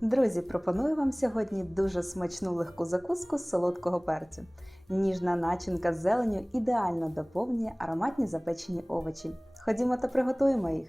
Друзі, пропоную вам сьогодні дуже смачну легку закуску з солодкого перцю. Ніжна начинка з зеленю ідеально доповнює ароматні запечені овочі. Ходімо та приготуємо їх.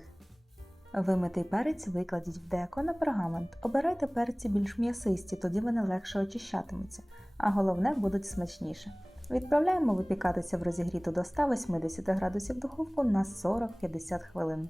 Вимитий перець викладіть в деко на пергамент. Обирайте перці більш м'ясисті, тоді вони легше очищатимуться, а головне будуть смачніше. Відправляємо випікатися в розігріту до 180 градусів духовку на 40-50 хвилин.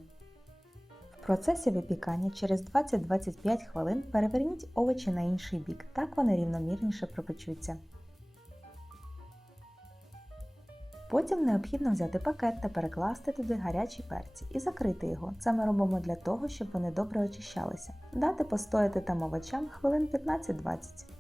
Процесі випікання через 20-25 хвилин переверніть овочі на інший бік, так вони рівномірніше пропечуться. Потім необхідно взяти пакет та перекласти туди гарячі перці і закрити його. Це ми робимо для того, щоб вони добре очищалися. Дати постояти там овочам хвилин 15-20.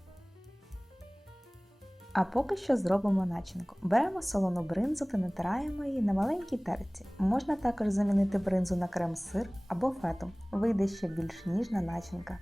А поки що зробимо начинку. Беремо солону бринзу та натираємо її на маленькій терці. Можна також замінити бринзу на крем-сир або фету. Вийде ще більш ніжна начинка.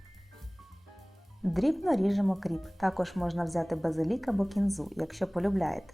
Дрібно ріжемо кріп. Також можна взяти базилік або кінзу, якщо полюбляєте.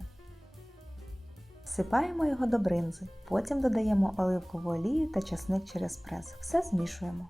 Всипаємо його до бринзи, потім додаємо оливкову олію та часник через прес. Все змішуємо.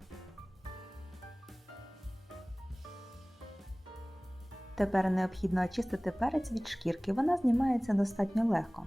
Тепер необхідно очистити перець від шкірки, вона знімається достатньо легко.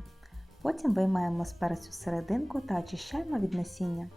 Потім виймаємо з перцю серединку та очищаємо від насіння.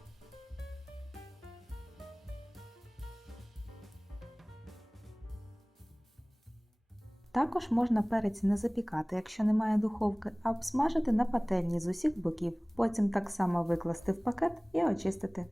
Також можна перець не запікати, якщо немає духовки, а обсмажити на пательні з усіх боків, потім так само викласти в пакет і очистити.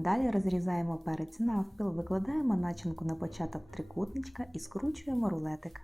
Далі розрізаємо перець навпіл, викладаємо начинку на початок трикутничка і скручуємо рулетик.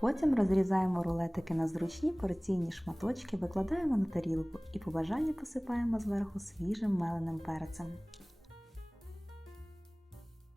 Потім розрізаємо рулетики на зручні порційні шматочки, викладаємо на тарілку і по бажанню посипаємо зверху свіжим меленим перцем.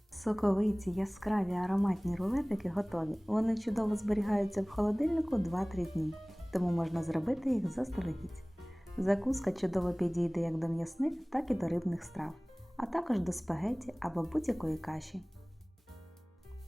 Соковиті, яскраві ароматні рулетики готові. Вони чудово зберігаються в холодильнику 2-3 дні, тому можна зробити їх заздалегідь. Закуска чудово підійде як до м'ясних, так і до рибних страв, а також до спагеті або будь-якої каші.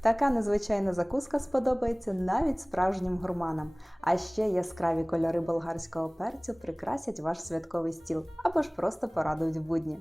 Така незвичайна закуска сподобається навіть справжнім гурманам. А ще яскраві кольори болгарського перцю прикрасять ваш святковий стіл або ж просто порадують в будні.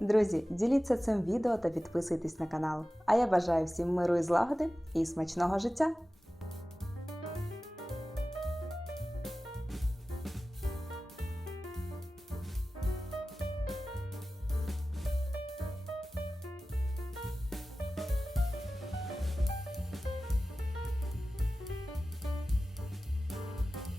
Друзі, діліться цим відео та підписуйтесь на канал. А я бажаю всім миру і злагоди і смачного життя!